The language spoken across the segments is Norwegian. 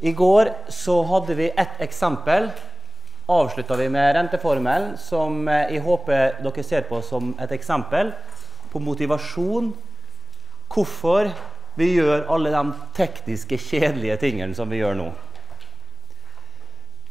I går så hadde vi ett eksempel. Avslutta vi med renteformelen, som eh, jeg håper dere ser på som et eksempel på motivasjon. Hvorfor vi gjør alle de tekniske, kjedelige tingene som vi gjør nå.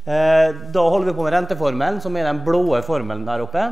Eh, da holder vi på med renteformelen, som er den blå formelen der oppe.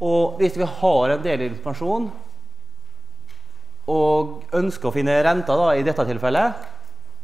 Og hvis vi har en del informasjon og ønsker å finne renta da, i dette tilfellet,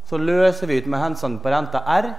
så løser vi ut med hensyn på renta R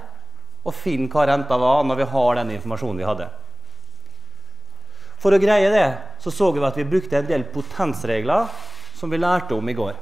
og finner hva renta var når vi har den informasjonen vi hadde. For å greie det så så vi at vi brukte en del potensregler som vi lærte om i går.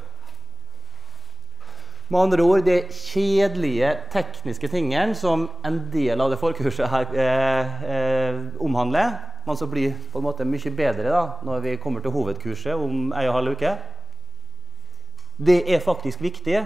Med andre ord de kjedelige tekniske tingene som en del av det forkurset her eh, eh, omhandler, men som blir på en måte mye bedre da, når vi kommer til hovedkurset om ei og en halv uke. Det er faktisk viktig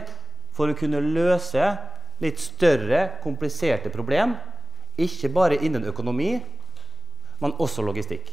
for å kunne løse litt større, kompliserte problem. Ikke bare innen økonomi, men også logistikk.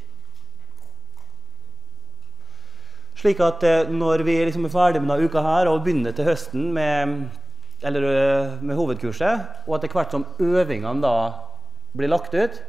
Slik at eh, når vi liksom er ferdig med denne uka her og begynner til høsten med, eh, med hovedkurset, og etter hvert som øvingene da blir lagt ut,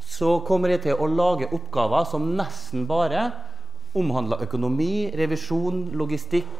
så kommer jeg til å lage oppgaver som nesten bare omhandler økonomi, revisjon, logistikk,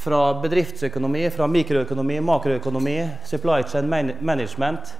fra bedriftsøkonomi, fra mikroøkonomi, makroøkonomi, supply chain management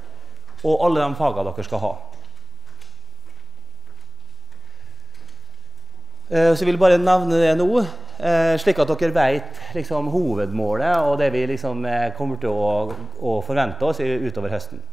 og alle de fagene dere skal ha. Eh, så jeg vil bare nevne det nå, eh, slik at dere vet liksom, hovedmålet og det vi liksom eh, kommer til å, å, forvente oss utover høsten.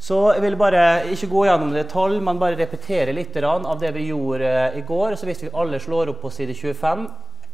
Så jeg vil bare ikke gå gjennom detalj, men bare repetere litt av det vi gjorde i går. Så hvis vi alle slår opp på side 25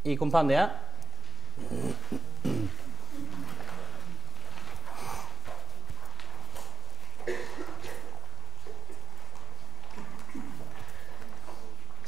i kompendiet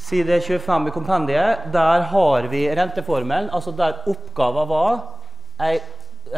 Side 25 i kompendiet, der har vi renteformelen. Altså der oppgaven var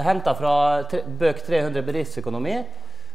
henta fra bøk 300 bedriftsøkonomi,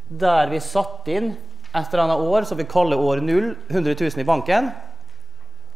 der vi satte inn et eller annet år som vi kaller år 0, 100 000 i banken.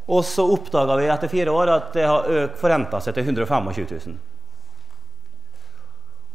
Og så oppdaga vi etter fire år at det har økt forrenta seg til 125 000.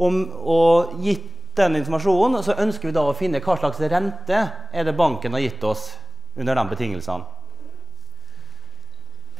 Om, og gitt den informasjonen så ønsker vi da å finne hva slags rente er det banken har gitt oss under de betingelsene.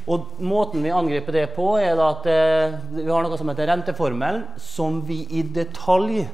Og Måten vi angriper det på, er at eh, vi har noe som heter renteformelen, som vi i detalj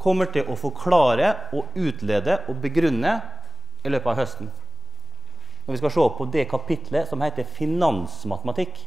kommer til å forklare og utlede og begrunne i løpet av høsten. Når vi skal se på det kapitlet som heter finansmatematikk.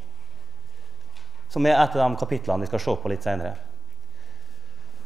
Som er et av de kapitlene vi skal se på litt senere.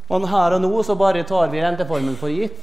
Men her og nå så bare tar vi renteformelen for gitt.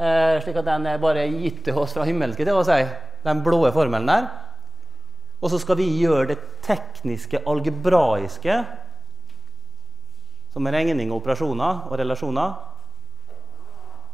Eh, slik at den er bare gitt til oss fra himmelen. det å si. Den blå formelen der. Og så skal vi gjøre det tekniske, algebraiske, som er regning og operasjoner og relasjoner.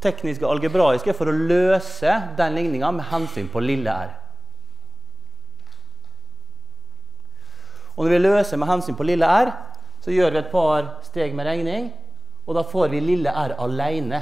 Tekniske og algebraiske for å løse den ligninga med hensyn på lille r. Og når vi løser med hensyn på lille r, så gjør vi et par steg med regning, og da får vi lille r aleine.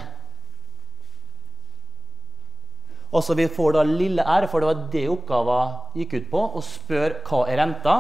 Altså Vi får da lille r, for det var det oppgaven gikk ut på, og spør hva er renta,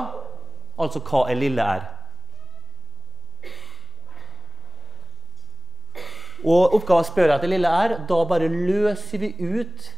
altså hva er lille r. Og oppgaven spør etter lille r. Da bare løser vi ut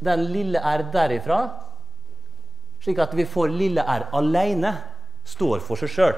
den lille r derifra, slik at vi får lille r alene, står for seg sjøl.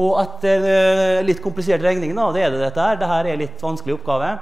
Og etter eh, litt komplisert regning, da, det er det dette her, det her er litt vanskelig oppgave,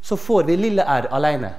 så får vi lille r alene.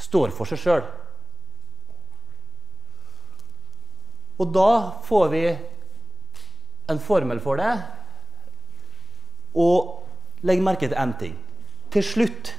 Står for seg sjøl. Og da får vi en formel for det. Og legg merke til én ting. Til slutt,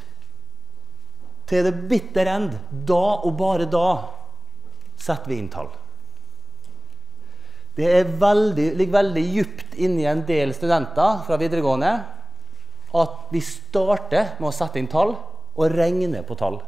til det bitter end, da og bare da, setter vi inn tall. Det veldig, ligger veldig djupt inni en del studenter fra videregående at vi starter med å sette inn tall og regne på tall.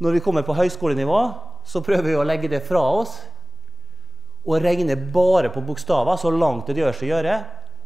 Når vi kommer på høyskolenivå, så prøver vi å legge det fra oss og regne bare på bokstaver så langt det gjør seg gjøre,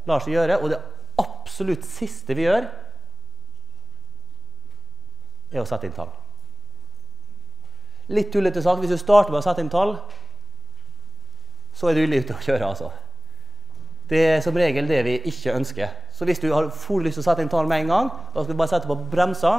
lar seg gjøre. Og det absolutt siste vi gjør, er å sette inn tall. Litt tullete sagt, hvis du starter med å sette inn tall, så er du ille ute å kjøre. altså. Det er som regel det vi ikke ønsker. Så hvis du har for lyst til å sette inn tall med en gang, da skal du bare sette på bremsa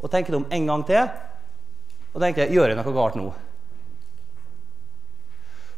og tenke deg om en gang til. Og tenke gjør jeg noe galt nå?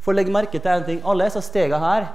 For legg merke til en ting. Alle disse stegene her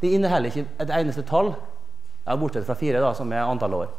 de inneholder ikke et eneste tall, ja, bortsett fra fire, da, som er antall år.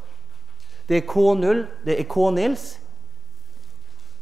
Det er K0, det er K-Nils,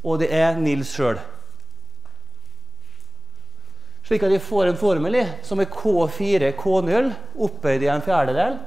og det er Nils sjøl. Slik at vi får en formel som er K4 K0 opphøyd i en fjerdedel.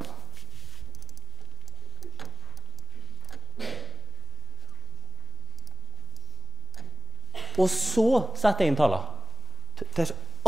Og så setter jeg inn tallene.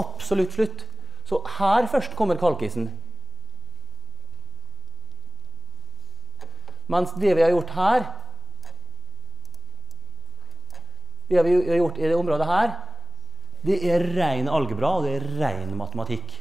Absolutt slutt. Så her først kommer kalkisen. Mens det vi har gjort her Det vi har gjort i det området her, det er ren algebra, og det er ren matematikk.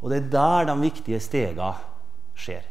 Og det er der de viktige stegene skjer.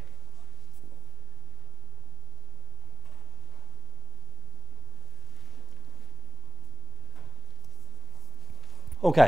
Ok,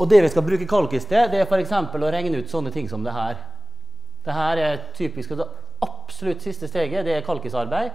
og Det vi skal bruke kalkis til, det er f.eks. å regne ut sånne ting som det her. Det her er typisk, det absolutt siste steget det er kalkisarbeid.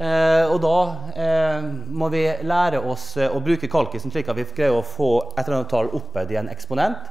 Eh, og da eh, må vi lære oss eh, å bruke kalkisen slik at vi greier å få et eller annet tall oppøyd i en eksponent.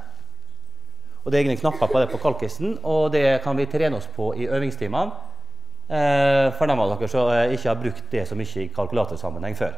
Og Det er egne knapper på det på kalkisen, og det kan vi trene oss på i øvingstimene. Eh, for dem av dere som eh, ikke har brukt det så mye i kalkulatorsammenheng før.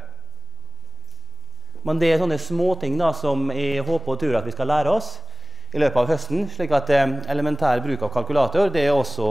Men det er sånne småting som jeg håper og tror at vi skal lære oss i løpet av høsten. slik at eh, elementær bruk av kalkulator det også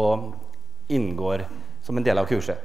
inngår som en del av kurset.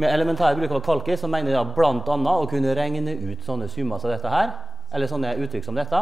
Med elementær bruk av kalki så mener jeg bl.a. å kunne regne ut sånne summer som dette her, eller sånne uttrykk som dette,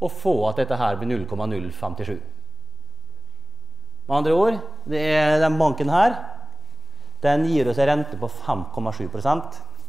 og få at dette her blir 0,057. Med andre ord, det er den banken her den gir oss en rente på 5,7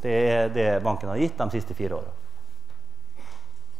det er det banken har gitt de siste fire åra.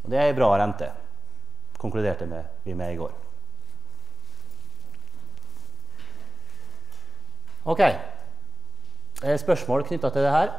Og det er ei bra rente, konkluderte vi med i går. Ok. Spørsmål knytta til det her?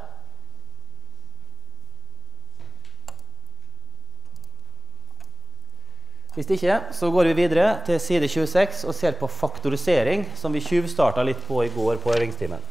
Hvis ikke, så går vi videre til side 26 og ser på faktorisering, som vi tjuvstarta litt på i går på øvingstimen.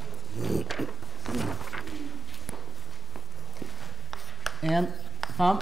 1, 5.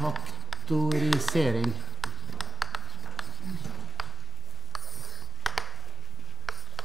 Faktorisering.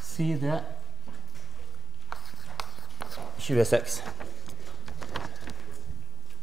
Side 26.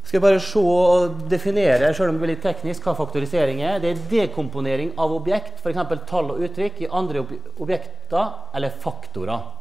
Skal bare se og definere, selv om det blir litt teknisk, hva faktorisering er. Det er dekomponering av objekt, f.eks. tall og uttrykk, i andre objekter eller faktorer.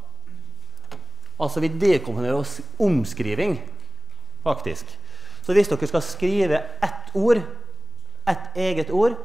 Altså vi dekomponerer oss omskriving, faktisk. Så hvis dere skal skrive ett ord, ett eget ord,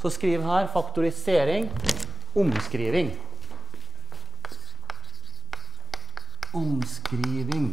så skriv her faktorisering, omskriving. Omskriving.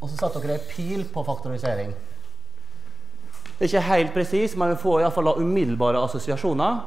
Og så satte dere ei pil på faktorisering. Det er ikke helt presis, men vi får iallfall umiddelbare assosiasjoner.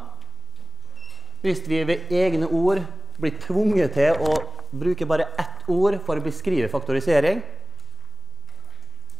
Hvis vi ved egne ord blir tvunget til å bruke bare ett ord for å beskrive faktorisering,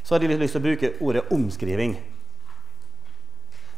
så har de lyst til å bruke ordet omskriving.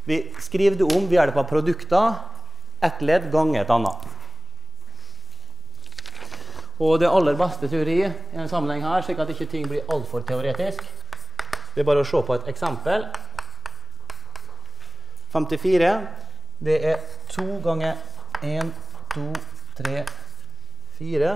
Vi skriver det om ved hjelp av produkter. Ett ledd ganger et annet. Og det aller beste teori i en sammenheng her, slik at ikke ting blir altfor teoretisk, det er bare å se på et eksempel. 54 det er to ganger 1, 2, tre, fire.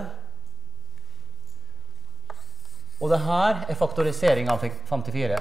Og det her er faktorisering av 54.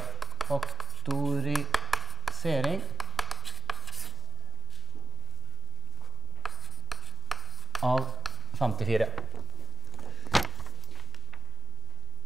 Faktorisering av 54.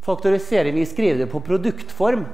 Faktorisering, vi skriver det på produktform.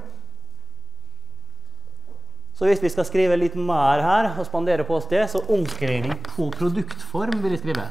Så hvis vi skal skrive litt mer her og spandere på oss det, så omskriving på produktform vil vi skrive.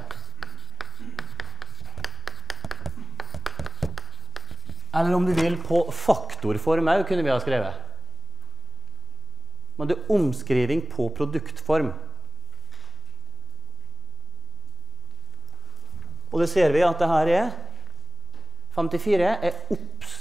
Eller om du vil, på faktorform òg kunne vi ha skrevet. Men det er omskriving på produktform. Og det ser vi at det her er 54 er opps,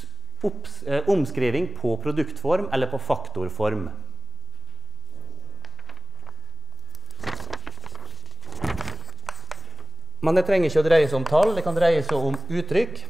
opps, eh, omskriving på produktform eller på faktorform. Men det trenger ikke å dreie seg om tall, det kan dreie seg om uttrykk.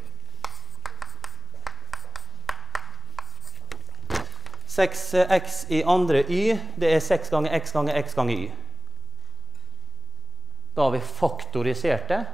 6x i andre y, det er 6 ganger x ganger x ganger y. Da har vi faktorisert det.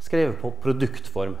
Skrevet på produktform.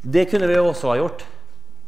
Det kunne vi også ha gjort.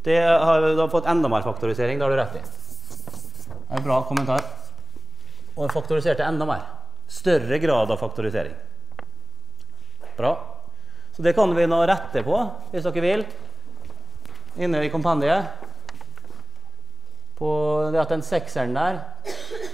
Det har, du har fått enda mer faktorisering. Det har du rett i. Det er en bra kommentar. Og faktoriserte enda mer. Større grad av faktorisering. Bra. Så det kan vi nå rette på, hvis dere vil, inne i kompendiet. På det at den sekseren der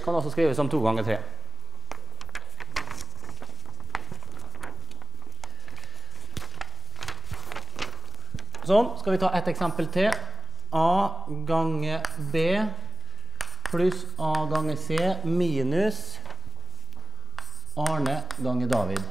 kan også skrives som to ganger tre. Sånn. Skal vi ta et eksempel til. A gange B pluss A gange C minus Arne gange David.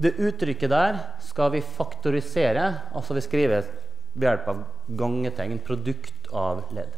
Det uttrykket der skal vi faktorisere, altså vi skriver ved hjelp av gangetegn produkt av ledd.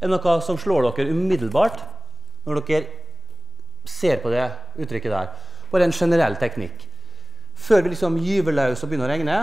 Er det noe som slår dere umiddelbart når dere ser på det uttrykket der? Bare en generell teknikk. Før vi liksom gyver løs og begynner å regne,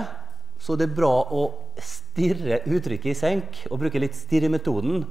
så er det bra å stirre uttrykket i senk og bruke litt stirremetoden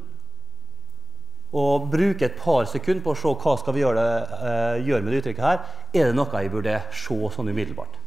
og bruke et par sekunder på å se hva skal vi gjøre, uh, gjøre med det uttrykket her. Er det noe jeg burde se sånn umiddelbart?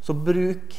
Så bruk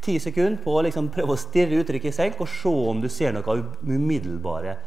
ti sekunder på å liksom prøve å stirre uttrykket i senk og se om du ser noe umiddelbare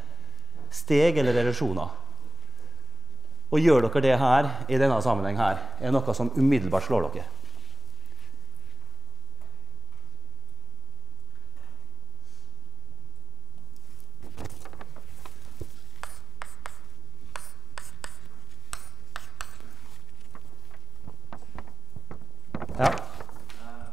steg eller relasjoner. Og gjør dere det her i denne sammenheng her, er det noe som umiddelbart slår dere.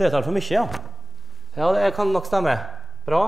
Tretall for mye, ja. Ja, det kan nok stemme. Bra.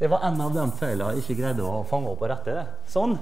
Det var en av de feilene jeg ikke greide å fange opp og rette. det. Sånn.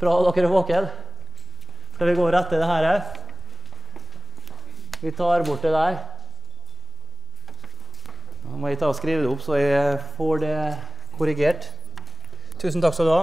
Bra dere er våkne. Skal vi gå og rette det her òg? Vi tar bort det der. Nå må jeg ta og skrive det opp, så jeg får det korrigert. Tusen takk skal du ha.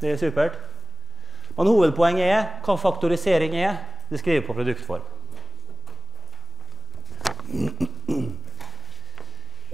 Det er supert. Men hovedpoenget er hva faktorisering er. Det skriver på produktform.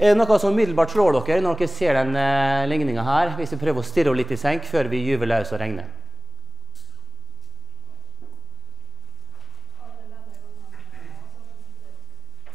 Er det noe som umiddelbart slår dere når dere ser den eh, ligninga her? Hvis vi prøver å stirre litt i senk før vi gyver løs og regner?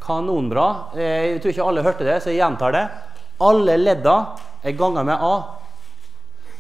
Kanonbra. Eh, jeg tror ikke alle hørte det, så jeg gjentar det. Alle ledda er ganga med A.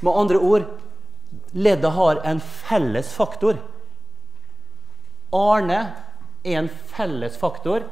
Med andre ord ledda har en felles faktor. Arne er en felles faktor.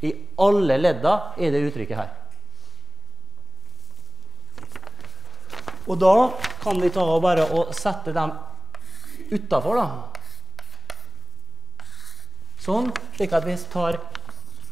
I alle ledda er det uttrykket her. Og da kan vi ta og bare og sette dem utafor, da. Sånn. Slik at vi tar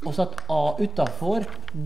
og setter A utafor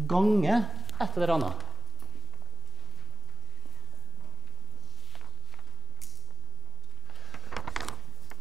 gange et eller annet.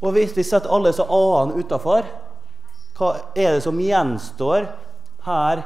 Og hvis vi setter alle disse A-ene utafor, hva er det som gjenstår her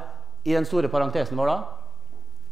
i den store parentesen vår da?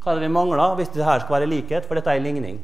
Hva er det vi mangler hvis det her skal være likhet? For dette er en ligning.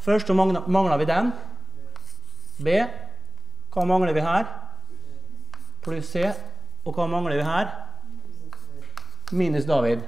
Først så mangler vi den. B. Hva mangler vi her? Pluss C. Og hva mangler vi her? Minus David.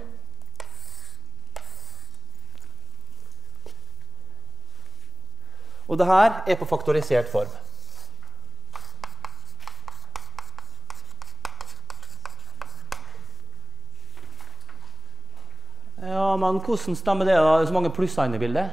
Og det her er på faktorisert form. Ja, men hvordan stemmer det? da? Det er så mange plusser inne i bildet.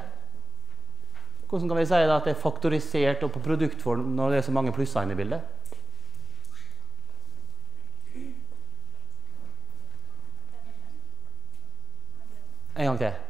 Hvordan kan vi si at det er faktorisert og på produktform når det er så mange plusser inne i bildet? En gang til.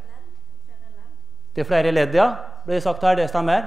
Det er flere ledd, ja. Ble det sagt her, det stemmer.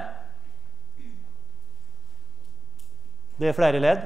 Det er flere ledd.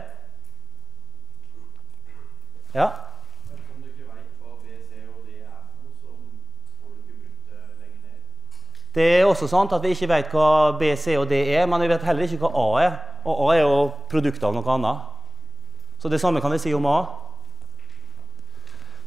Ja. Om du ikke vet hva B, C og D er for noe, så får du ikke brukt det lenger ned. Det er også sant at vi ikke vet hva B, C og D er, men vi vet heller ikke hva A er. Og A er jo produktet av noe annet. Så det samme kan vi si om A.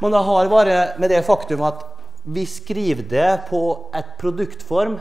Men det har bare med det faktum at vi skriver det på et produktform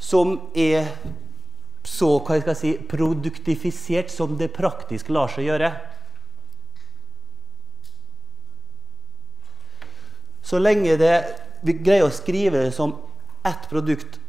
som er så hva skal jeg si, produktifisert som det praktisk lar seg gjøre. Så lenge det, vi greier å skrive det som ett produkt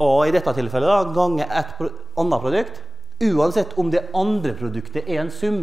A i dette tilfellet, da, ganger et pro annet produkt, uansett om det andre produktet er en sum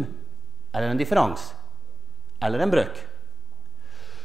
eller en differans, eller en brøk,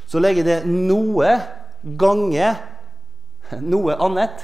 så legger det noe ganger noe annet,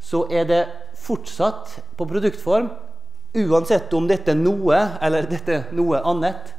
så er det fortsatt på produktform, uansett om dette noe eller dette noe annet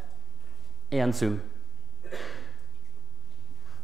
er en sum.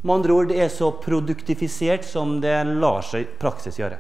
Med andre ord, det er så produktifisert som det lar seg i praksis gjøre.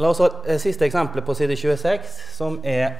La oss ha det siste eksempelet på side 26, som er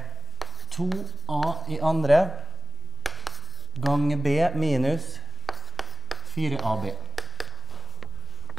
2a i andre ganger b minus 4ab.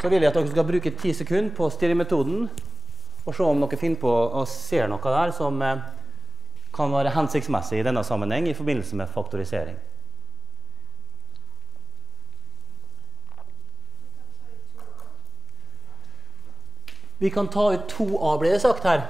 Så vil jeg at dere skal bruke 10 sekunder på å stirre metoden og se om dere finner på og ser noe der som eh, kan være hensiktsmessig i denne sammenheng i forbindelse med faktorisering. Vi kan ta ut 2A, ble det sagt her.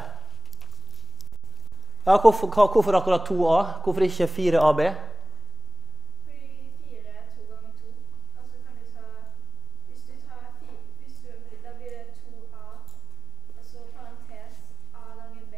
Ja, hvorfor, hvorfor akkurat 2A? Hvorfor ikke 4AB? Fordi fire er to ganger to. Og så kan du ta Hvis du tar fi, hvis du, Da blir det to A, og så parentes A ganger B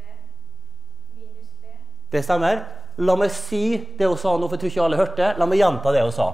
minus B. Det stemmer. La meg si det hun sa nå, for jeg tror ikke alle hørte. La meg gjenta det hun sa.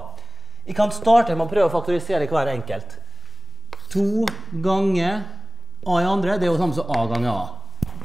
Jeg kan starte med å prøve å faktorisere hver enkelt. To ganger A i andre, det er jo samme som A ganger A.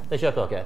Det kjøper dere.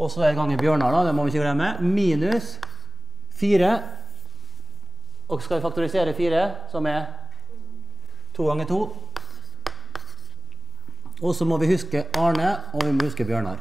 Og så er det ganger Bjørnar, da, det må vi ikke glemme. Minus 4. Og skal vi faktorisere 4, som er 2 ganger 2. Og så må vi huske Arne, og vi må huske Bjørnar.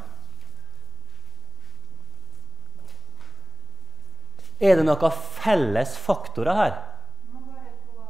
Er det noen felles faktorer her? Må bare to A.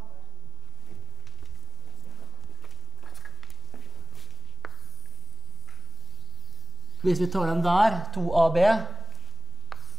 Hvis vi tar den der, 2AB,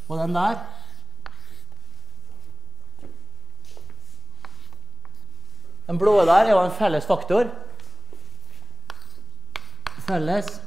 og den der Den blå der er jo en felles faktor. Felles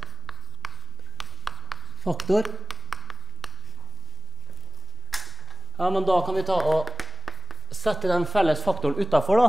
faktor. Ja, men da kan vi ta og sette den felles faktoren utafor, da.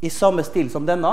I samme stil som denne.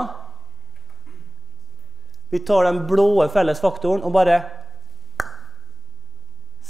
Vi tar den blå felles faktoren og bare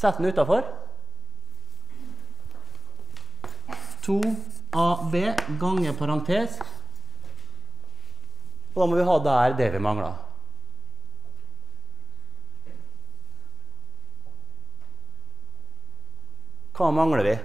setter den utafor. 2AB ganger parentes. Og da må vi ha der det vi mangler. Hva mangler vi?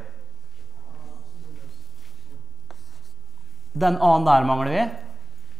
Den A-en der mangler vi.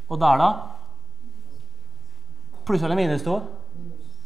Og der, da? Pluss eller minus 2?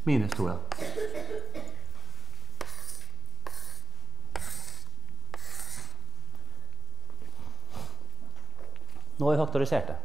Minus 2, ja. Nå har vi faktorisert det.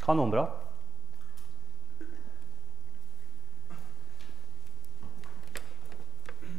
Kanonbra.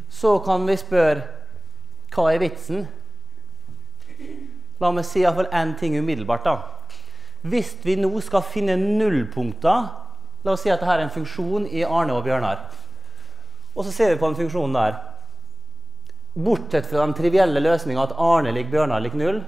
Så kan vi spørre hva er vitsen? La meg si iallfall én ting umiddelbart. da. Hvis vi nå skal finne nullpunkter La oss si at dette er en funksjon i Arne og Bjørnar. Og så ser vi på den funksjonen der. Bortsett fra den trivielle løsninga at Arne lik Bjørnar lik null,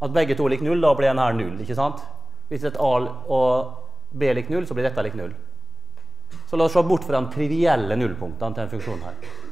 at begge to lik null, da blir denne her null. ikke sant? Hvis et A og B lik null, så blir dette lik null. Så la oss se bort fra de trivielle nullpunktene til denne funksjonen her.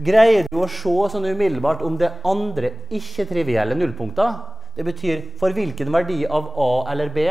Greier du å se sånn umiddelbart om det andre ikke-trivielle nullpunkter? Det betyr for hvilken verdi av A eller B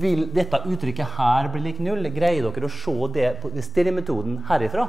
Vil dette uttrykket her bli lik null? Greier dere å se det på stirremetoden herifra?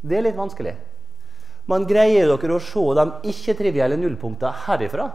Det er litt vanskelig. Men greier dere å se de ikke-trivielle nullpunktene herifra?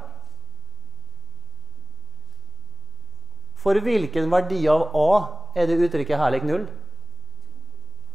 For hvilken verdi av A er det uttrykket her lik null?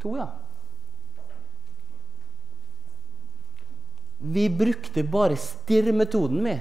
To, ja. Vi brukte bare stirrmetoden med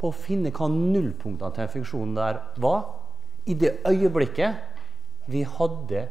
på å finne hva nullpunktene til funksjonen der var, i det øyeblikket vi hadde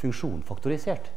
funksjonen faktorisert.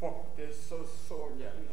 Faktisk så så jeg den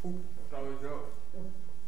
fortere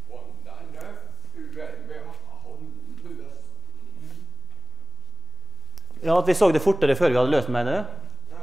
vandrende ved håndløs. Ja, At vi så det fortere før vi hadde løst den, mener du?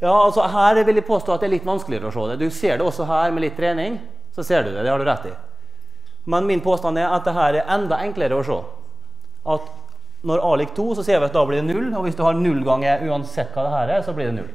Ja. Altså Her vil jeg påstå at det er litt vanskeligere å se det. Du ser det også her med litt trening. så ser du det, det har du rett i. Men min påstand er at det her er enda enklere å se. At når A lik 2, så ser vi at da blir det 0. Og hvis du har 0 ganger uansett hva det her er, så blir det 0.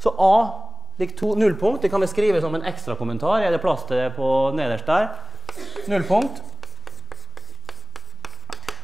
Så A lik 2 nullpunkt. Det kan vi skrive som en ekstra kommentar. Er det plass til det på nederst der? Nullpunkt.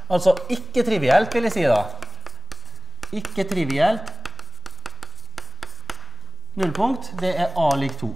Altså ikke trivielt, vil jeg si da. Ikke trivielt. Nullpunkt, det er A lik 2.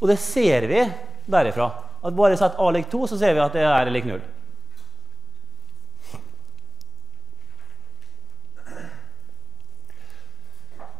Og det ser vi derifra. At bare sett A lik 2, så ser vi at det er lik 0.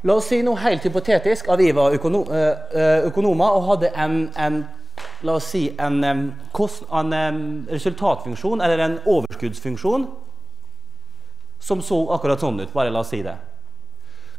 La oss si noe helt hypotetisk at vi var økono eh, eh, økonomer og hadde en, en la oss si en, en resultatfunksjon eller en overskuddsfunksjon som så akkurat sånn ut. Bare la oss si det.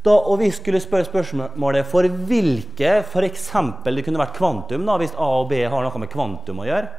Da, og vi skulle spørre spørsmålet for hvilke f.eks. det kunne vært kvantum, da, hvis A og B har noe med kvantum å gjøre.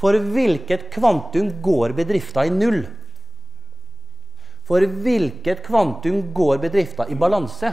For hvilket kvantum går bedrifta i null? For hvilket kvantum går bedrifta i balanse?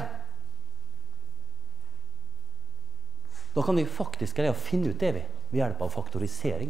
Da kan vi faktisk greie å finne ut det vi, ved hjelp av faktorisering.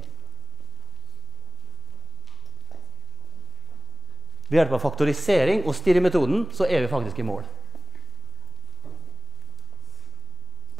Ved hjelp av faktorisering og stirremetoden så er vi faktisk i mål.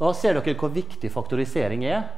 Da ser dere hvor viktig faktorisering er,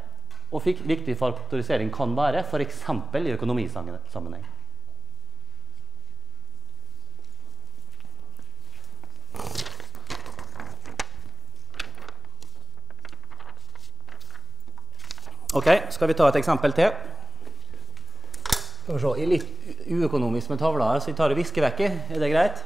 og hvor viktig faktorisering kan være, f.eks. i økonomisammenheng. Ok, skal vi ta et eksempel til? Skal vi se, i Litt uøkonomisk med tavla her, så vi tar og visker vekk. Er det greit?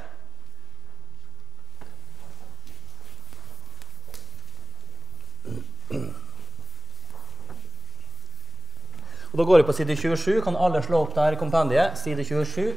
Og Da går jeg på side 27. Kan alle slå opp der i kompendiet? Side 27.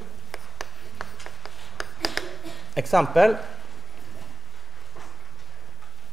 Eksempel.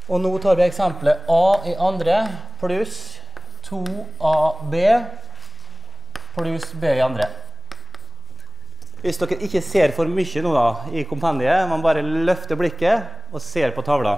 Og nå tar vi eksempelet A i andre pluss 2AB pluss B i andre. Hvis dere ikke ser for mye nå da, i kompendiet, man bare løfter blikket og ser på tavla.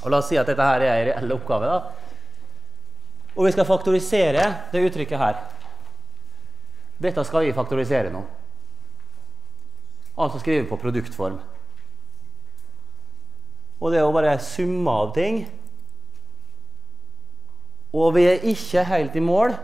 Og La oss si at dette her er en reell oppgave. da. Og vi skal faktorisere det uttrykket her. Dette skal vi faktorisere nå. Altså skrive på produktform. Og det jo bare summe av ting. Og vi er ikke helt i mål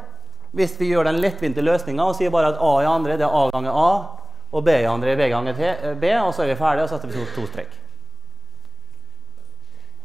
hvis vi gjør den lettvinte løsninga og sier bare at A i andre det er A ganger A, og B i andre er B ganger T, eh, B, og så er vi ferdige og setter vi to, to strek.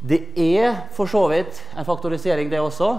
Det er for så vidt en faktorisering, det også.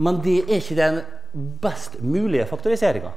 Men det er ikke den best mulige faktoriseringa.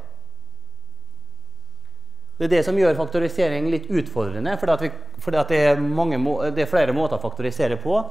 Det er det som gjør faktorisering litt utfordrende, fordi, at vi, fordi at det, er må- det er flere måter å faktorisere på.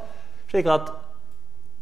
slik at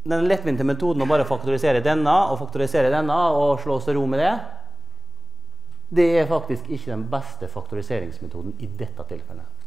den lettvinte metoden å bare faktorisere denne og faktorisere denne og slå oss til ro med det, det er faktisk ikke den beste faktoriseringsmetoden i dette tilfellet.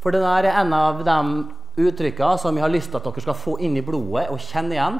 For den er en av de uttrykkene som jeg har lyst til at dere skal få inn i blodet og kjenne igjen.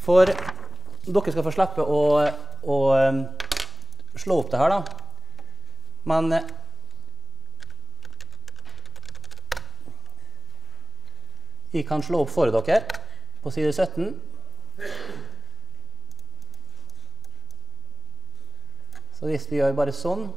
For dere skal få slippe å, å um, slå opp det her, da. Men jeg kan slå opp for dere på side 17. Så hvis vi gjør bare sånn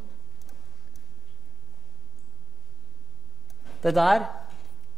Det der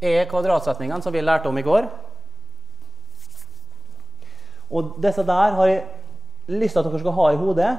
er kvadratsetningene som vi lærte om i går. Og disse der har jeg lyst til at dere skal ha i hodet.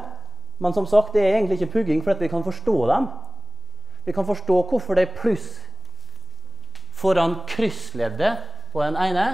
Men som sagt, det er egentlig ikke pugging, for at vi kan forstå dem. Vi kan forstå hvorfor det er pluss foran kryssleddet på den ene.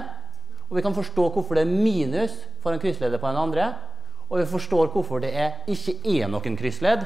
Og vi kan forstå hvorfor det er minus foran kryssleddet på den andre. Og vi forstår hvorfor det er, ikke er noen kryssledd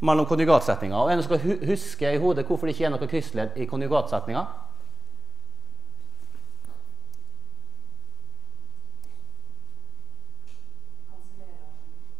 mellom konjugatsetninger. Og en skal huske i hodet hvorfor det ikke er noe kryssledd i konjugatsetninga.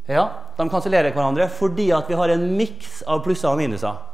Ja, de kansellerer hverandre fordi at vi har en miks av plusser og minuser.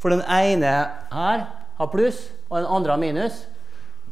For den ene her har pluss, og den andre har minus.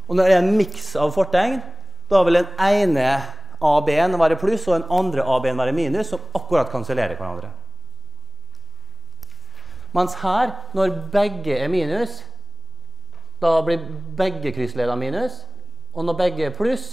Og når det er en miks av fortegn, da vil den ene AB-en være pluss og den andre AB-en være minus, som akkurat kansellerer hverandre. Mens her, når begge er minus, da blir begge kryssleder minus. Og når begge er pluss,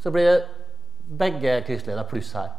så blir det begge kryssleder pluss her.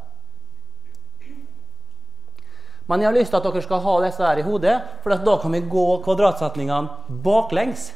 Men jeg har lyst til at dere skal ha disse her i hodet, for da kan vi gå kvadratsetningene baklengs.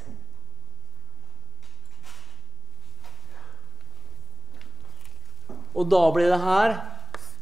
Og da blir det her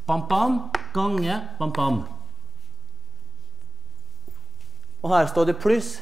bam-bam gange bam-bam. Og her står det pluss.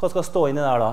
Hva skal stå inni der, da?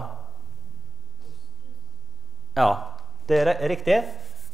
Ja, det er riktig.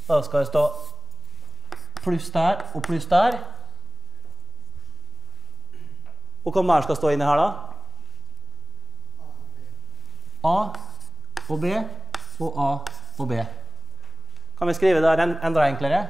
Da skal det stå pluss der og pluss der. Og hva mer skal stå inni her, da? A og B og A og B. Kan vi skrive det en- enda enklere?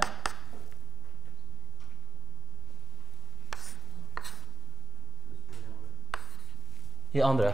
I andre.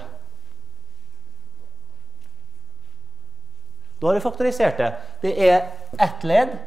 Da har vi faktorisert det. Det er ett ledd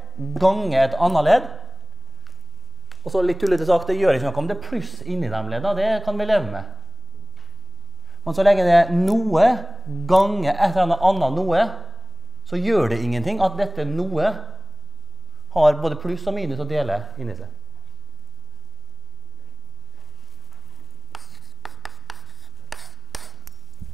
ganger et annet ledd. Og så litt tullete sagt, det gjør ikke noe om det er pluss inni de leddene. Det kan vi leve med. Men så lenge det er noe ganger et eller annet noe, så gjør det ingenting at dette noe har både pluss og minus å dele inni seg.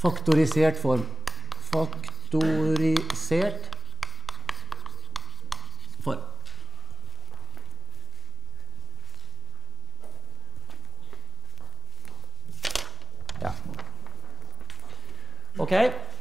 Faktorisert form. Faktorisert form. Ja. Ok,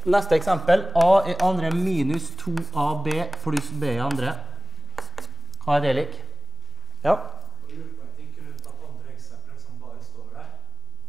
neste eksempel. A i andre minus 2AB pluss B i andre. Hva er det lik? Ja. Og lurer på en ting, Kunne du tatt andre eksempler som bare står der?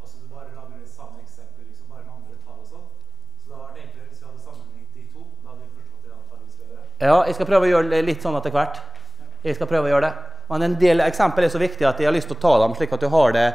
Altså du bare lager det samme eksempelet liksom bare med andre tall og sånn? Så det hadde vært enklere hvis vi hadde sammenlignet de to. Da hadde vi forstått det antallet vi skal gjøre. Ja, jeg skal prøve å gjøre det litt sånn etter hvert. Jeg skal prøve å gjøre det. Men en del eksempler er så viktige at jeg har lyst til å ta dem, slik at du har det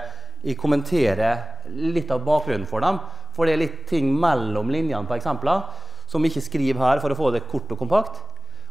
i kommentere litt av bakgrunnen for dem. For det er litt ting mellom linjene på eksempler som vi ikke skriver her for å få det kort og kompakt,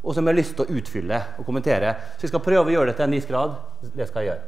og som jeg har lyst til å utfylle og kommentere. Så jeg skal prøve å gjøre det til en viss grad. Det skal jeg gjøre.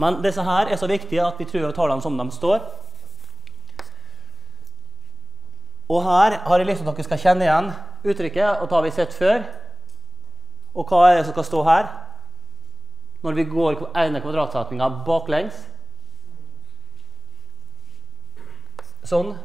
Men disse her er så viktige at vi tror å ta dem som de står. Og her har jeg lyst til at dere skal kjenne igjen uttrykket, og det har vi sett før. Og hva er det som skal stå her? Når vi går ene kvadratsetninga baklengs. Sånn.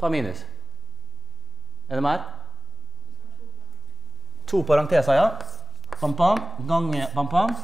Ta minus. Er det mer? To parenteser, ja. Pam, pam. Gange pam, pam.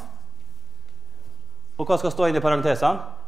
Og hva skal stå inni parentesene?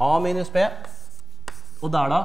A minus B. Og der, da?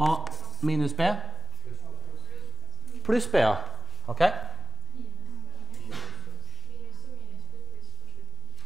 A minus B. Pluss B, ja. Ok?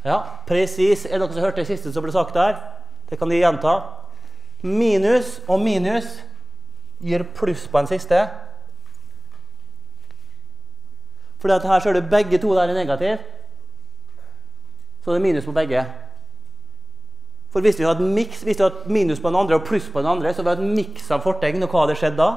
Ja, presis. Er det dere som hørte det siste som ble sagt der? Det kan de gjenta. Minus og minus gir pluss på den siste. Fordi at her ser du begge to der er negativ. Så det er minus på begge. For hvis vi hadde, mix, hvis vi hadde minus på den andre og pluss på den andre, så hadde vi hatt miks av fortegn. Og hva hadde skjedd da?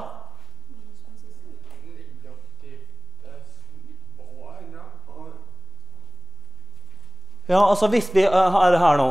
Ja, altså hvis vi uh, her, her nå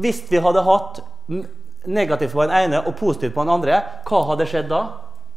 Hvis vi hadde hatt negativt på den ene og positivt på den andre, hva hadde skjedd da?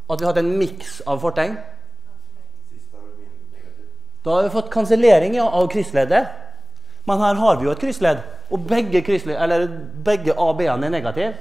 At vi hadde en miks av fortegn? Da har vi fått kansellering ja, av kryssleddet. Men her har vi jo et kryssledd, og begge, begge AB-ene er negative.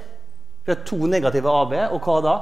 Vi har to negative AB, og hva da?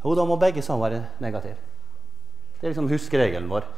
Jo, da må begge sammen være negative. Det er liksom huskeregelen vår.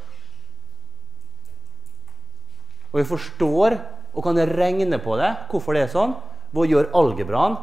Og vi forstår og kan regne på det, hvorfor det er sånn, ved å gjøre algebraen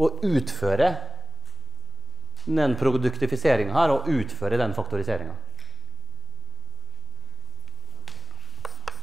og utføre den produktifiseringa her og utføre den faktoriseringa.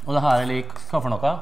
Og det her er lik hva for noe?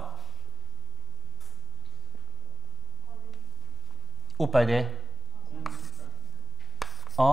Opphøyd i A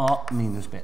A minus B.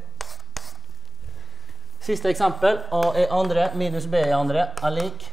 Siste eksempel. A er andre minus B er andre er lik.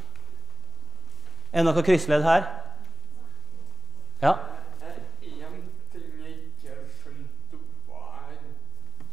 Er det noe kryssledd her? Ja?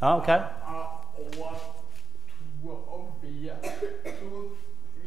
Ja, OK. A og to og B. Så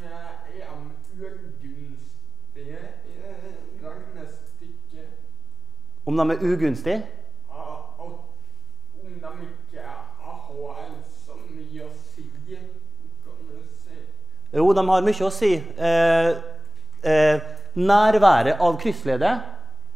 er en ugunstige regnestykket. Om de er ugunstige? Om de ikke har så mye å si, kan du si. Jo, de har mye å si. Eh, eh, nærværet av kryssledet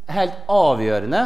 er helt avgjørende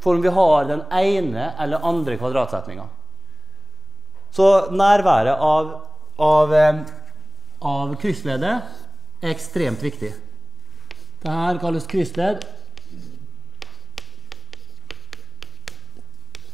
for om vi har den ene eller andre kvadratsetninga. Så nærværet av, av, eh, av kryssledet er ekstremt viktig. Dette kalles kryssledd.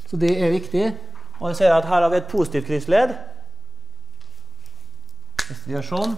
Så det er viktig. Og jeg ser at her har vi et positivt kryssledd. Hvis vi gjør sånn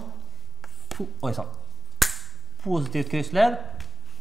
Oi sann. Positivt kryssledd.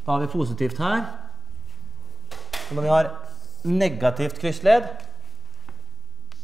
Da har vi positivt her. Og når vi har negativt kryssledd,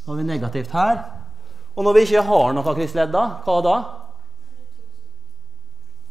da har vi negativt her. Og når vi ikke har noe kryssledd, da, hva da?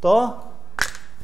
Da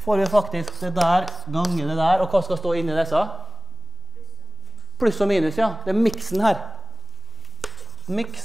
får vi faktisk det der ganger det der. Og hva skal stå inni disse? Pluss og minus, ja. Det er miksen her. Miks.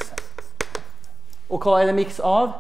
Og hva er det miks av?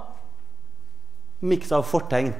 Miks av fortegn.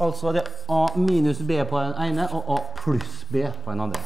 Altså det er A minus B på den ene og A pluss B på den andre.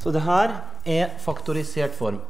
Så det her er faktorisert form.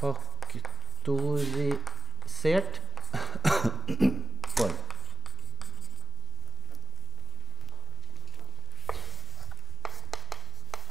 Faktorisert form.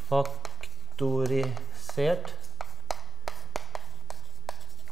Faktorisert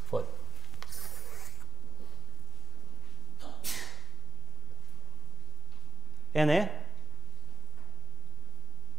form. Enig?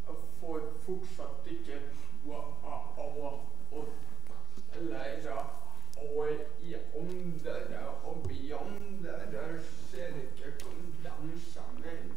Jeg får fortsatt ikke tro av å lære å i andre og bli andre ser ikke hvordan sammen.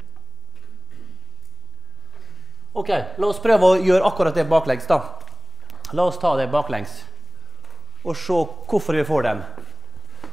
Ok, la oss prøve å gjøre akkurat det baklengs, da. La oss ta det baklengs og se hvorfor vi får den.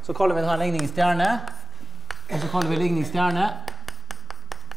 Så kaller vi denne ligningen stjerne, og så kaller vi ligning stjerne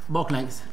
baklengs.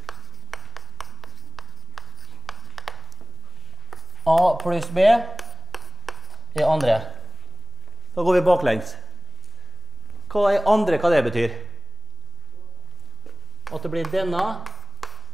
A pluss B er andre. Da går vi baklengs. Hva er andre hva det betyr? At det blir denne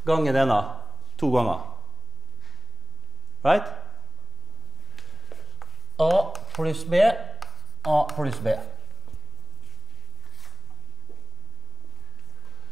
ganger denne to ganger. Right? A pluss B, A pluss B.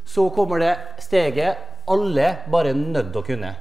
Så kommer det steget alle bare er nødt til å kunne.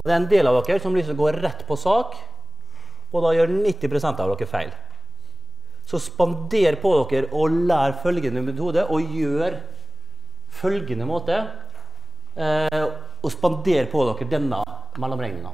Og det er en del av dere som liksom går rett på sak, og da gjør 90% av dere feil. Så spander på dere å lære følgende metode og gjør følgende måte. Eh, og spandere på dere denne mellomregninga.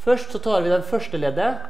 Først så tar vi den første leddet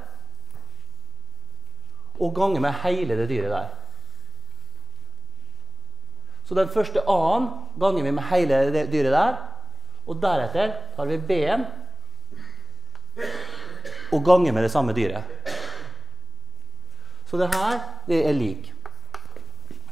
og ganger med hele det dyret der. Så den første A-en ganger vi med hele det dyret der. Og deretter tar vi B-en og ganger med det samme dyret. Så det her, det er lik.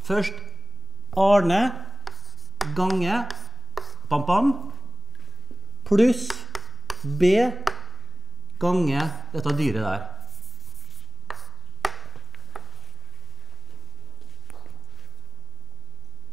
Først Arne ganger bam, bam, pluss B ganger dette dyret der.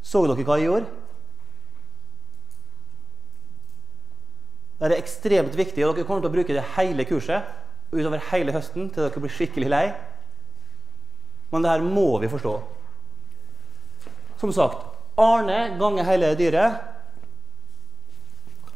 Så dere hva jeg gjorde? Det er ekstremt viktig, og dere kommer til å bruke det hele kurset utover hele høsten til dere blir skikkelig lei. Men det her må vi forstå. Som sagt, Arne ganger hele dyret.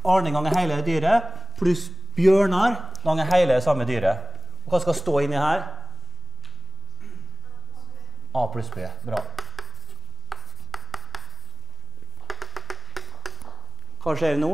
Arne ganger hele dyret pluss Bjørnar ganger hele samme dyret. Og hva skal stå inni her? A pluss B. Bra. Hva skjer nå?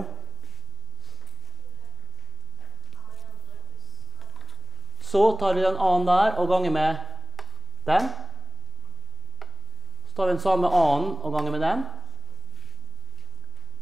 Så tar vi den A-en der og ganger med den. Så tar vi den samme A-en og ganger med den.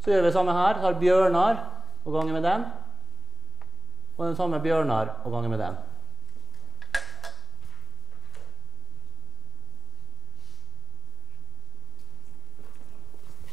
Så gjør vi det samme her. Tar Bjørnar og ganger med den. Og den samme Bjørnar og ganger med den.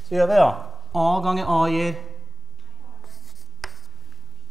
Så gjør vi da. A ganger A gir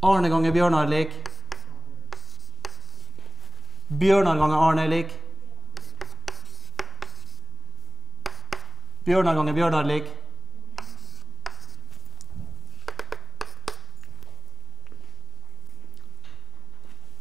Arne ganger Bjørnar lik. Bjørnar ganger Arne lik. Bjørnar ganger Bjørnar lik.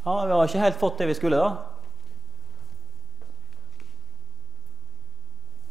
Ja, vi har ikke helt fått det vi skulle, da.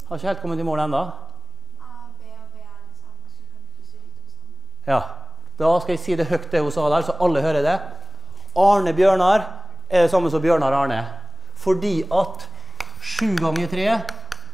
Har ikke helt kommet i mål ennå. Ja. Da skal jeg si det høyt, det hun sa der, så alle hører det. Arne Bjørnar er det samme som Bjørnar Arne. Fordi at sju ganger tre er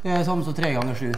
det samme som tre ganger sju.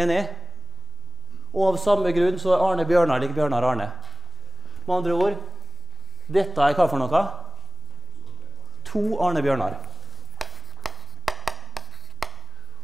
Enig? Og av samme grunn så er Arne Bjørnar lik Bjørnar Arne. Med andre ord dette er hva for noe? To Arne Bjørnar.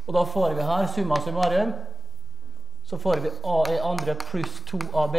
Og da får vi her summa summarum så får vi A i andre pluss 2AB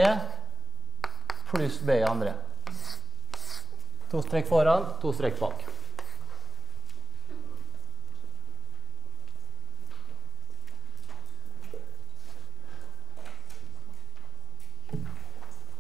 pluss B i andre. To strekk foran, to strekk bak.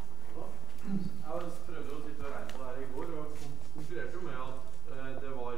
Jeg har prøvd å sitte og regne på det her i går, og kon- konkluderte jo med at eh, det var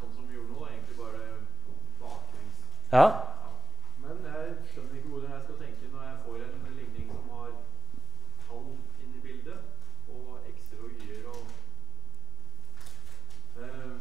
sånn som vi gjorde nå, egentlig bare baklengs. Ja. Men jeg skjønner ikke hvordan jeg skal tenke når jeg får en ligning som har tall inn i bildet, og x-er og y-er og eh,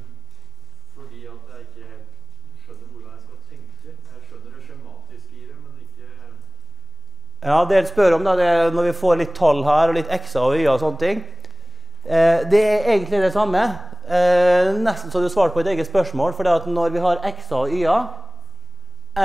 Fordi at jeg ikke helt skjønner hvordan jeg skal tenke. Jeg skjønner det skjematiske i det, men ikke Ja, det jeg spør om da, det er når vi får litt tall her, og litt x-er og y-er og sånne ting. Eh, det er egentlig det samme. Eh, nesten så du svarte på et eget spørsmål. For når vi har x-er og y-er,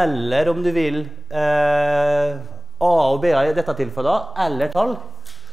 eller om du vil eh, a og b-er i dette tilfellet, eller tall,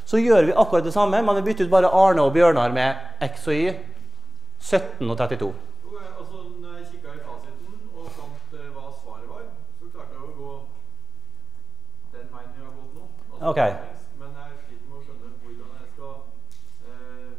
så gjør vi akkurat det samme. Man bytter ut bare Arne og Bjørnar med x og y. 17 og 32. Jo, altså, eh, vi. Altså, Ok. Men jeg sliter med å skjønne hvordan jeg skal eh,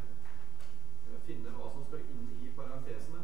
finne hva som skal inn i parentesene.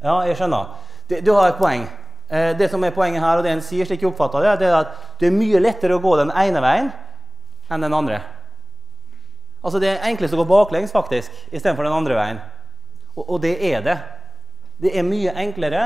Ja, jeg skjønner. Du, du har et poeng. Eh, det som er poenget her, og det en sier, slik jeg oppfatter det, det er at det er mye lettere å gå den ene veien enn den andre. Altså Det er enklest å gå baklengs faktisk, istedenfor den andre veien. Og, og det er det. Det er mye enklere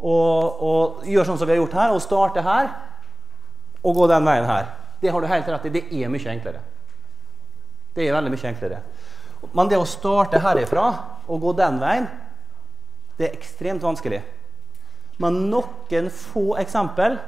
å, å gjøre sånn som vi har gjort her, å starte her og gå den veien her. Det har du helt rett i. Det er mye enklere. Det er veldig mye enklere. Men det å starte herifra og gå den veien, det er ekstremt vanskelig. Men noen få eksempel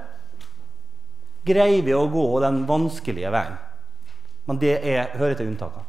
greier vi å gå den vanskelige veien. Men det er, hører til unntakene.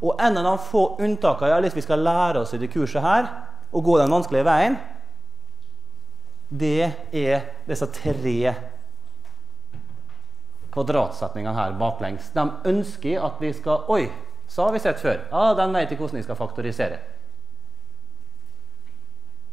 Og en av de få unntakene jeg har vi skal lære oss i det kurset her, å gå den vanskelige veien, det er disse tre kvadratsetningene her baklengs. De ønsker at vi skal Oi, så har vi sett før. Ja, den vet ikke hvordan vi skal faktorisere.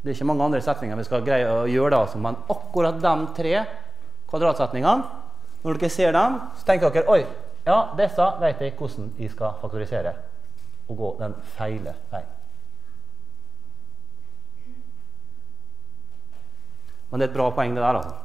Det er ikke mange andre setninger vi skal greie å gjøre da, altså, men akkurat de tre kvadratsetningene, når dere ser dem, så tenker dere oi, ja, disse vet jeg hvordan vi skal faktorisere og gå den feile veien. Men det er et bra poeng, det der, altså.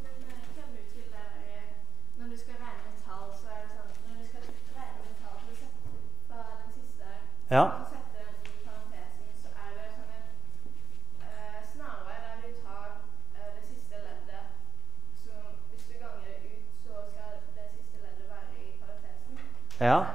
Men eh, kommer du til der eh, Når du skal regne med tall, så er det sånn Når du skal regne med tall for å sette fra den siste Ja. og sette den i parentesen, så er det sånn at Ja. Det eksempelet som vi skulle gjøre, var 4x i andre minus 24x pluss 36.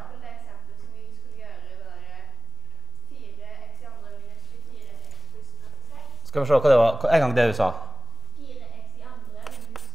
Skal vi se hva det var. En gang det du sa. 4x i andre minus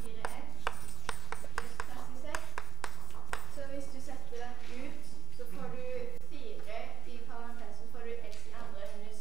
4x pluss 36. Så hvis du setter den ut, så får du 4 i parentesen, får du x i andre minus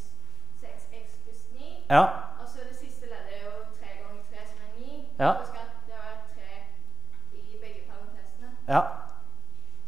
6x pluss 9. Ja. Og så det siste leddet er jo 3 ganger 3 som er 9. Ja. Så skal det være 3 i begge parentesene. ja.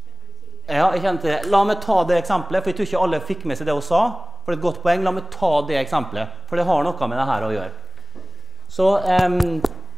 Kjenner du til det? Ja, jeg kjente det. La meg ta det eksempelet, for jeg tror ikke alle fikk med seg det hun sa. For det er et godt poeng. La meg ta det eksempelet, for det har noe med det her å gjøre. Så um,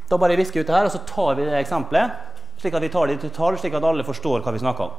da bare visker jeg ut det her, og så tar vi det eksempelet, slik at vi tar det i total, slik at alle forstår hva vi snakker om.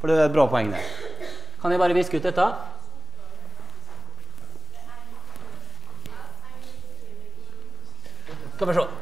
For det er et bra poeng, det. Kan jeg bare viske ut dette? Skal vi se.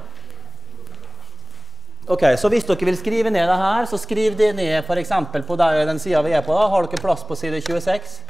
Ok, så Hvis dere vil skrive ned det her, så skriv det ned eksempel på den sida vi er på. da. Har dere plass på side 26?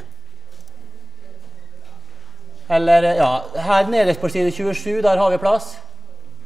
Eller ja, her nederst på side 27, der har vi plass.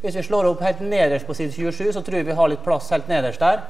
Hvis vi slår opp helt nederst på side 27, så tror jeg vi har litt plass helt nederst der.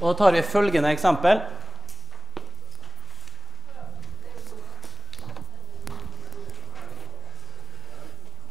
Og da tar vi følgende eksempel.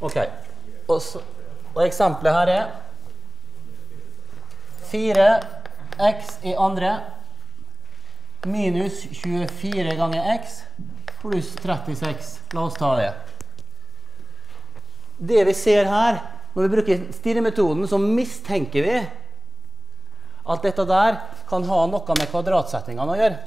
Ok. Og, så, og eksempelet her er 4x i andre minus 24 ganger x pluss 36. La oss ta det. Det vi ser her, når vi bruker stirremetoden, så mistenker vi at dette der kan ha noe med kvadratsetningene å gjøre.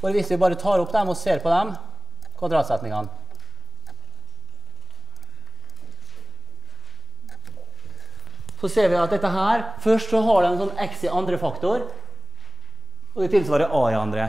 For hvis vi bare tar opp dem og ser på dem, kvadratsetningene så ser vi at dette her Først så har det en sånn x i andre faktor, og det tilsvarer a i andre.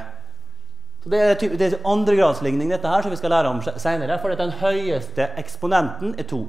Så Det er, typ- det er andregradsligning dette her, som vi skal lære om senere, for den høyeste eksponenten er 2.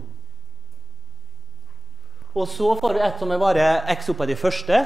Og så får vi et som er bare x oppe av de første.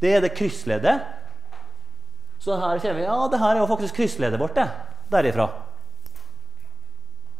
Det er det kryssleddet. Så her ser vi ja, det her er jo faktisk kryssleddet vårt, det. Derifra.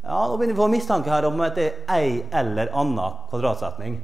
Ja, Nå begynner vi å få mistanke her om at det er ei eller anna kvadratsetning.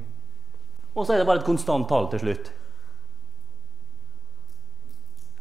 Og så er det bare et konstant tall til slutt.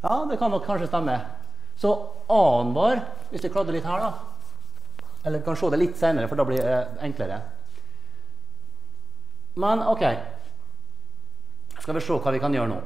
Ja, det kan nok kanskje stemme. Så A-en hvis vi kladder litt her, da Eller kan se det litt senere, for da blir det enklere. Men OK. Skal vi se hva vi kan gjøre nå.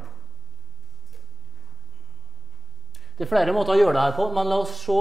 Det er flere måter å gjøre det her på, men la oss se.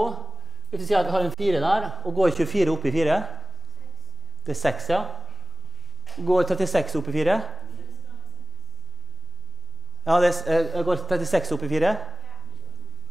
Hvis vi sier at vi har en 4 der, og går 24 opp i 4 Det er 6, ja. Går 36 opp i 4? Ja, det er, eh, går 36 opp i 4?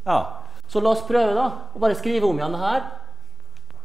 Ja. Så la oss prøve da, å bare skrive om igjen det her.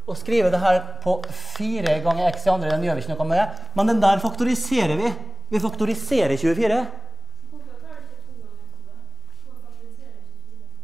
Og skrive det her på 4 ganger x i andre. Den gjør vi ikke noe med. Men den der faktoriserer vi. Vi faktoriserer 24.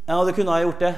Ja, det kunne ha gjort det.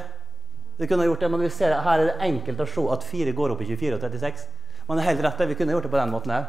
Det kunne ha gjort det, Men vi ser, her er det enkelt å se at 4 går opp i 24 og 36. Men det er helt rett, det. vi kunne gjort det på den måten òg.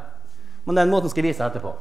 Men den måten skal jeg vise etterpå.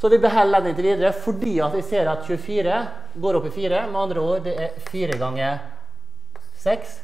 Så vi beholder den inntil videre fordi at vi ser at 24 går opp i 4. Med andre ord, det er 4 ganger 6.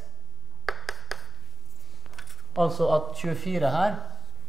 Altså at 24 her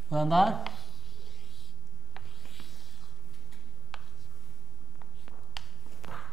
og den der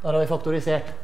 Der har vi faktorisert.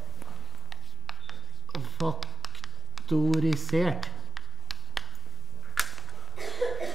Faktorisert.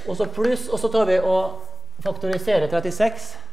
Og så pluss, og så tar vi og faktoriserer 36.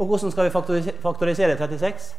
Og hvordan skal vi faktorisere 36?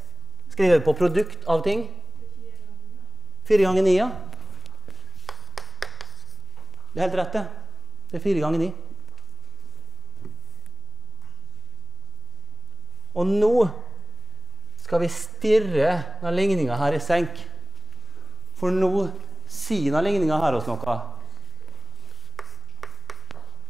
Skriver vi på produkt av ting? 4 ganger 9, ja. Det er helt rett, det. Det er 4 ganger 9. Og nå skal vi stirre denne ligninga her i senk. For nå sier denne ligninga her oss noe.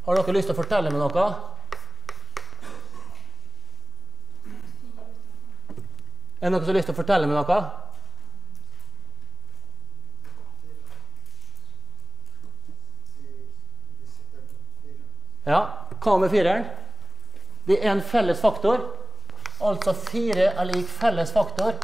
Har dere lyst til å fortelle meg noe? Er det noen som har lyst til å fortelle meg noe? Ja, hva med fireren? Det er en felles faktor. Altså fire er lik felles faktor.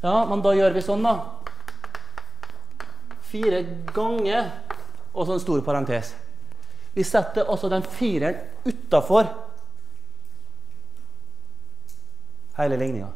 Ja, men da gjør vi sånn, da. Fire ganger og så en stor parentes. Vi setter altså den fireren utafor hele ligninga.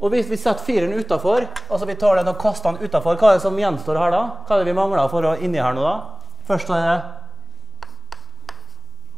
Og hvis vi setter fireren utafor, altså vi tar den og kaster den utafor, hva er det som gjenstår her da? Hva er det vi mangler for å inni her nå, da? Først er det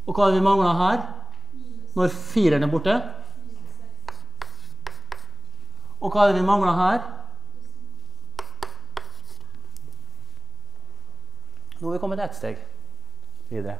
Og hva er det vi mangler her? Når fireren er borte? Og hva er det vi mangler her? Nå har vi kommet ett steg videre.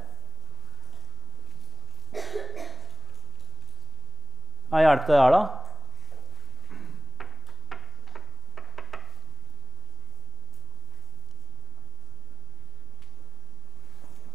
Hva hjelper det her, da?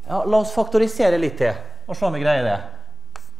Ja, la oss faktorisere litt til, og se om vi greier det.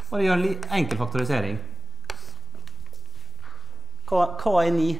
Bare gjør en enkel faktorisering. Hva, hva er 9?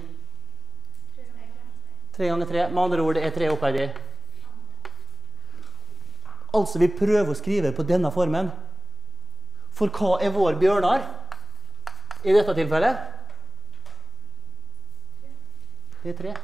3 ganger 3. Med andre ord, det er 3 opphøyd. Altså, vi prøver å skrive på denne formen. For hva er vår Bjørnar i dette tilfellet? Det er 3.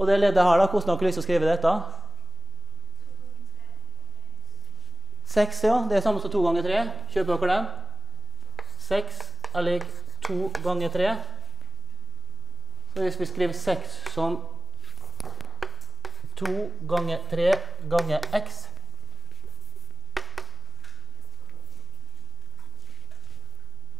Og det leddet her, da, hvordan har dere lyst til å skrive dette? 6, ja. Det er samme som 2 ganger 3. Kjøper dere den? 6 er lik 2 ganger 3. Så hvis vi skriver 6 som 2 ganger 3 ganger x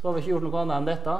Så har vi ikke gjort noe annet enn dette.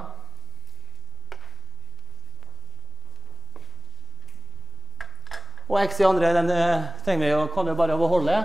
Og x i andre den eh, trenger vi, jo- kan vi bare beholde.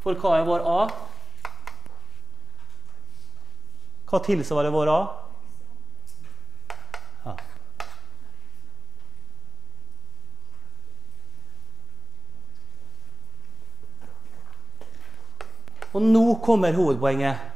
For hva er vår a? Hva tilsvarer vår a? Og nå kommer hovedpoenget.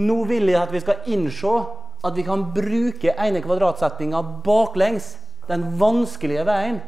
Nå vil jeg at vi skal innse at vi kan bruke ene kvadratsetninga baklengs. Den vanskelige veien.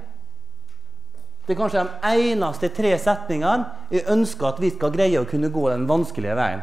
Det er kanskje de eneste tre setningene jeg ønsker at vi skal greie å kunne gå den vanskelige veien.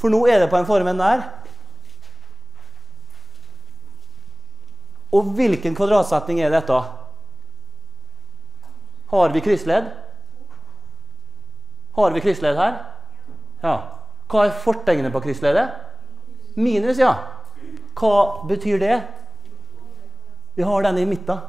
For nå er det på en formen der. Og hvilken kvadratsetning er dette? Har vi kryssledd? Har vi kryssledd her? Ja. Hva er fortegnet på kryssleddet? Minus, ja. Hva betyr det? Vi har den i midten.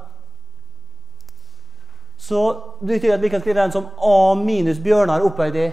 Så det betyr at vi kan skrive den som A minus Bjørnar opphøyd i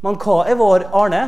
Men hva er vår Arne?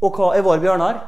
Og hva er vår Bjørnar?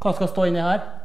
Hva skal stå inni her?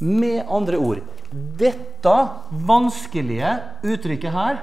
Med andre ord Dette vanskelige uttrykket her,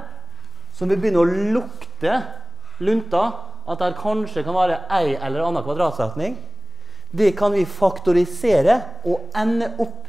som vi begynner å lukte lunta, at det kanskje kan være ei eller annen kvadratsetning, det kan vi faktorisere og ende opp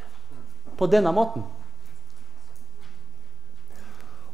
på denne måten.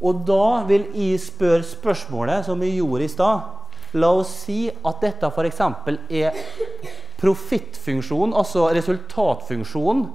Og da vil jeg spørre spørsmålet som vi gjorde i stad. La oss si at dette f.eks. er profittfunksjon, altså resultatfunksjon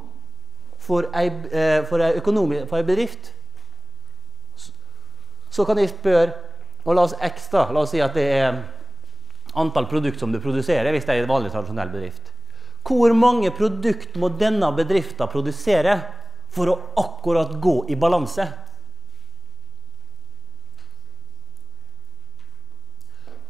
for ei, eh, for ei, for ei bedrift. Så kan jeg spørre og La oss ekstra, la oss si at det er antall produkt som du produserer hvis det er en vanlig tradisjonell bedrift. Hvor mange produkt må denne bedriften produsere for å akkurat gå i balanse?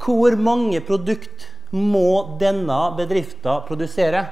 Hvor mange produkt må denne bedriften produsere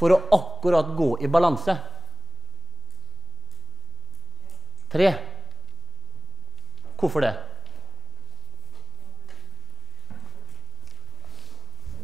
for å akkurat gå i balanse? Tre. Hvorfor det?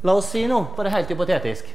La oss si nå, bare helt hypotetisk,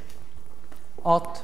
at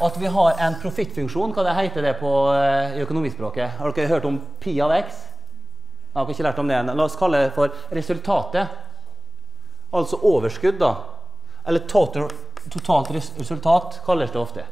at vi har en profittfunksjon. Hva det heter det på eh, i økonomispråket? Har dere hørt om pi av x? Jeg har ikke lært om det. La oss kalle det for resultatet. Altså overskudd, da. Eller total, totalt res resultat kalles det ofte.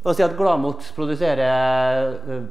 La oss si at Glamox produserer eh,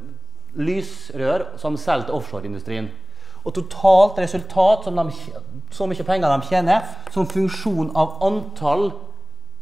lysrør som selger til offshoreindustrien. Og totalt resultat, som de, så mye penger de tjener, som funksjon av antall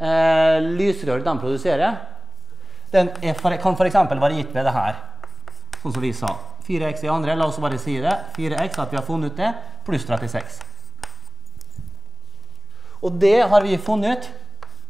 eh, lysrør de produserer, den for, kan f.eks. være gitt ved det her. Sånn som vi sa. 4x i andre, la oss bare si det. 4x, at vi har funnet ut det, pluss 36. Og det har vi funnet ut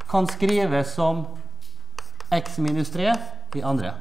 kan skrives som x minus 3 i andre.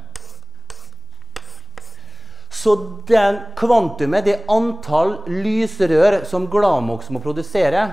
Så den kvantumet, det antall lysrør som Glamox må produsere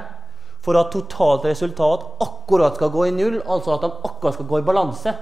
for at totalt resultat akkurat skal gå i null, altså at de akkurat skal gå i balanse,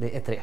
det er 3.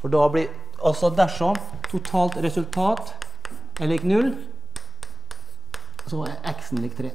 For da blir Altså dersom totalt resultat er lik null, så er x-en lik 3.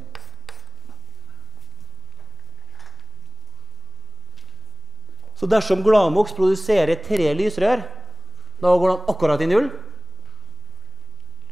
Så dersom Glamox produserer tre lysrør, da går de akkurat i null.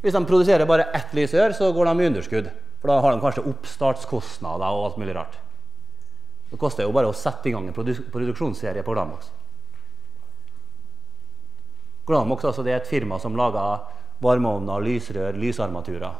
Hvis de produserer bare ett lysrør, så går de i underskudd. For da har de kanskje oppstartskostnader og alt mulig rart. Det koster jo bare å sette i gang en produksjonsserie på Glamox. Glamox altså, er et firma som lager varmeovner, lysrør, lysarmaturer.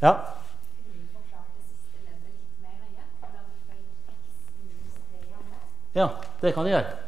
Ja? Kunne du forklart det siste leddet litt mer nøye? Hvordan følger x minus 3 i andre? Ja, det kan jeg gjøre.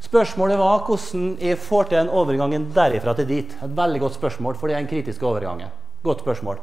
Spørsmålet var hvordan jeg får til den overgangen derifra til dit. Et veldig godt spørsmål, for det er den kritiske overgangen. Godt spørsmål.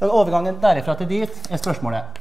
Den overgangen derifra til dit er spørsmålet.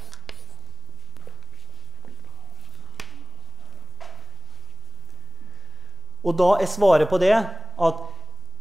Og da er svaret på det at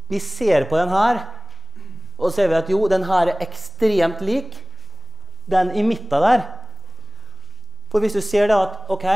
vi ser på den her, og ser vi at jo, den her er ekstremt lik den i midten der. For hvis du ser det at ok,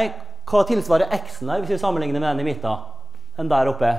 hva tilsvarer x-en her, hvis vi sammenligner med den i midten? Den der oppe.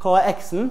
Hva er x-en?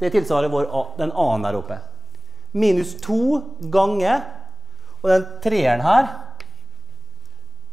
Det tilsvarer vår den a-en der oppe. Minus 2 ganger Og den treeren her,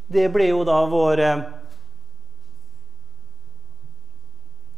det blir jo da vår eh,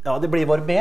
Ja, det blir vår b.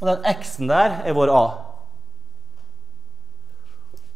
Og den x-en der er vår a.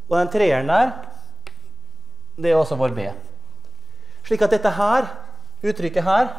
Og den treeren der, det er også vår b. Slik at dette her, uttrykket her,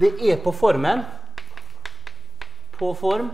det er på formen på form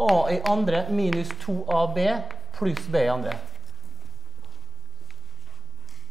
a i andre minus 2ab pluss b i andre.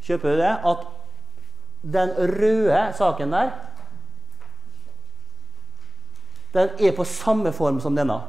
Kjøper du det? At den røde saken der, den er på samme form som denne.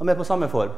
De er på samme form.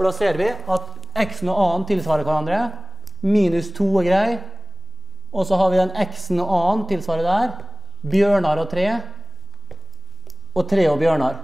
For da ser vi at x-en og a-en tilsvarer hverandre. Minus 2 er grei. Og så har vi den x-en og a-en tilsvarer der. Bjørnar og 3. Og 3 og Bjørnar.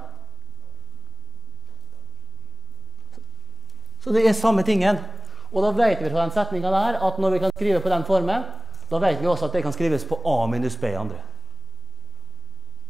Så det er samme tingen. Og da vet vi fra den setninga der at når vi kan skrive på den formen, da vet vi også at det kan skrives på a minus b i andre.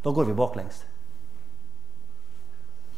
Da går vi baklengs.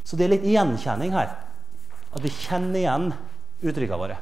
Så det er litt gjenkjenning her. At vi kjenner igjen uttrykkene våre.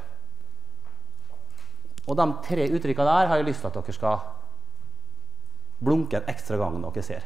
Og de tre uttrykkene der har jeg lyst til at dere skal blunke en ekstra gang når dere ser.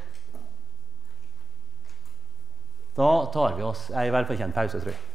Da tar vi oss ei velfortjent pause, tror jeg.